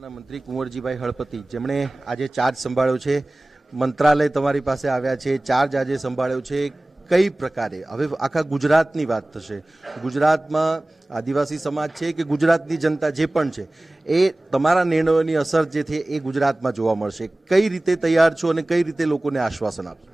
ના મંત્રી કુંવરજીભાઈ હળપતિ, જેમણે આજે ચાર્જ સંભાળ્યો છે. મંત્રાલય તમારી પાસે આવ્યા છે, ચાર્જ આજે સંભાળ્યો છે. કઈ પ્રકારે? હવે આખા ગુજરાતની વાત થશે. ગુજરાતમાં આદિવાસી સમાજ છે કે ગુજરાતની જનતા જે પણ છે, એ તમારા નિર્ણયોની અસર જે છે એ ગુજરાતમાં જોવા મળશે. કઈ રીતે તૈયાર છો અને કઈ રીતે લોકોને આશ્વાસન આપશો?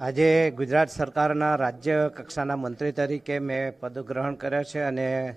આજે ગુજરાત સરકારના રાજ્ય કક્ષાના મંત્રી તરીકે મેં પદગ્રહણ કર્યા છે અને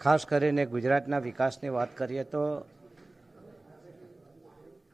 ખાસ કરીને ગુજરાતના વિકાસની વાત કરીએ તો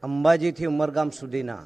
અંબાજીથી ઉમરગામ સુધીના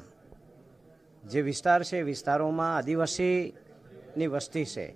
જે વિસ્તાર છે વિસ્તારોમાં આદિવાસીની વસ્તી છે.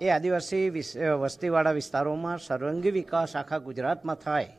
એ આદિવાસી વસ્તીવાળા વિસ્તારોમાં સર્વાંગી વિકાસ આખા ગુજરાતમાં થાય,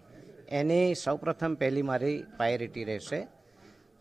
એની સૌપ્રથમ પહેલી મારી પ્રાયોરિટી રહેશે.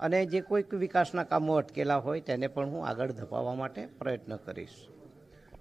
અને જે કોઈક વિકાસના કામો અટકેલા હોય, તેને પણ હું આગળ ધપાવવા માટે પ્રયત્ન કરીશ.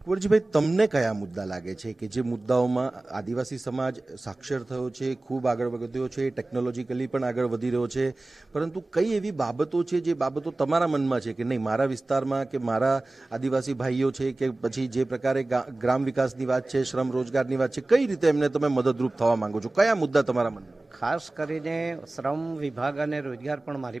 કુંવરજીભાઈ, તમને કયા મુદ્દા લાગે છે કે જે મુદ્દાઓમાં આદિવાસી સમાજ સાક્ષર થયો છે, ખૂબ આગળ વધ્યો છે ટેકનોલોજીકલી પણ આગળ વધી રહ્યો છે? પરંતુ કઈ એવી બાબતો છે જે બાબતો તમારા મનમાં છે કે નહીં, મારા વિસ્તારમાં કે મારા આદિવાસી ભાઈઓ છે કે પછી જે પ્રકારે ગ્રામ વિકાસની વાત છે, શ્રમ રોજગારની વાત છે, કઈ રીતે એમને તમે મદદરૂપ થવા માંગો છો? કયા મુદ્દા તમારા મનમાં? ખાસ કરીને શ્રમ વિભાગ અને રોજગાર પણ મારી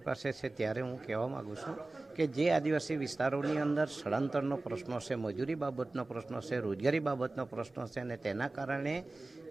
પાસે છે ત્યારે હું કહેવા માગું છું કે જે આદિવાસી વિસ્તારોની અંદર સ્થળાંતરનો પ્રશ્ન છે, મજૂરી બાબતનો પ્રશ્ન છે, રોજગારી બાબતનો પ્રશ્ન છે અને તેના કારણે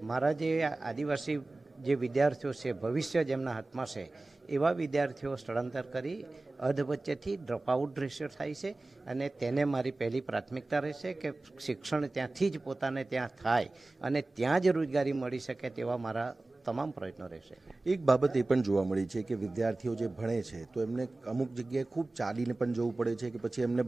મારા જે આદિવાસી જે વિદ્યાર્થીઓ છે, ભવિષ્ય જેમના હાથમાં છે, એવા વિદ્યાર્થીઓ સ્થળાંતર કરી અધ વચ્ચેથી ડ્રોપઆઉટ રેશિયો થાય છે અને તેને મારી પહેલી પ્રાથમિકતા રહેશે કે શિક્ષણ ત્યાંથી જ પોતાને ત્યાં થાય અને ત્યાં જ રોજગારી મળી શકે તેવા મારા તમામ પ્રયત્નો રહેશે. એક બાબત એ પણ જોવા મળી છે કે વિદ્યાર્થીઓ જે ભણે છે, તો એમને અમુક જગ્યાએ ખૂબ ચાલીને પણ જવું પડે છે કે પછી એમને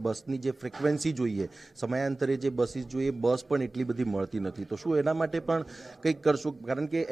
બસની જે ફ્રિકવન્સી જોઈએ, સમયાંતરે જે બસીસ જોઈએ, બસ પણ એટલી બધી મળતી નથી. તો શું એના માટે પણ કંઈક કરશું? કારણ કે